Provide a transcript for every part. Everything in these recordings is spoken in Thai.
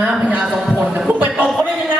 นะพญาทรงพลแต่มึงไปตบเขาได้ยังไง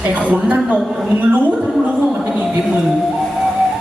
ไอ้ขุนนนกมึงรู้ทั้งรู้ว่ามันไม่มีฝีมือ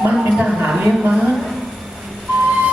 มันเป็นทหารเลี้ยงม้า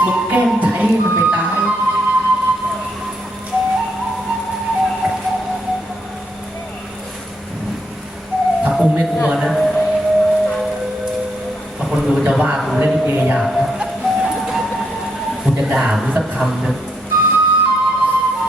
มึงแกล้งใช้มันไปตาย ถ้ากูไม่กลัวนะถ้าคนดูจะว่ากูเล่นเกหยาบนะ กูจะด่ามึงสักคำหนึง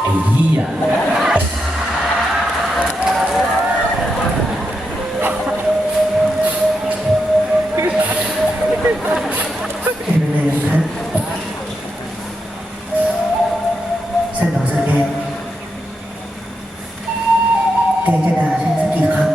ไอ้เหี้ยเป็นอะไรนะครับฉันบอกสักแกแกจะด่าฉันสักกี่ครั้ง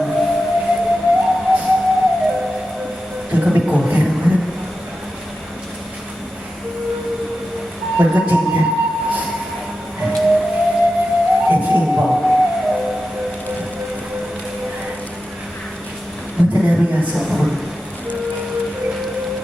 เธอก็ไม่โกรธแกหรอกนะ มันก็จริงนะแต่ที่เองบอกวัฒนวิทยาสองคน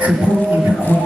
คือผู้มีพระคุณ